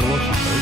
for watching.